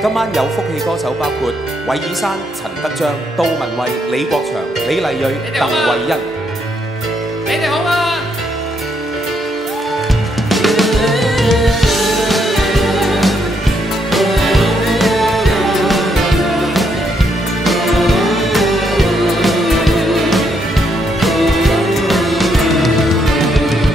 今晚有福气歌手包括韦尔山陈德章杜文蔚李国祥李丽蕊邓慧欣。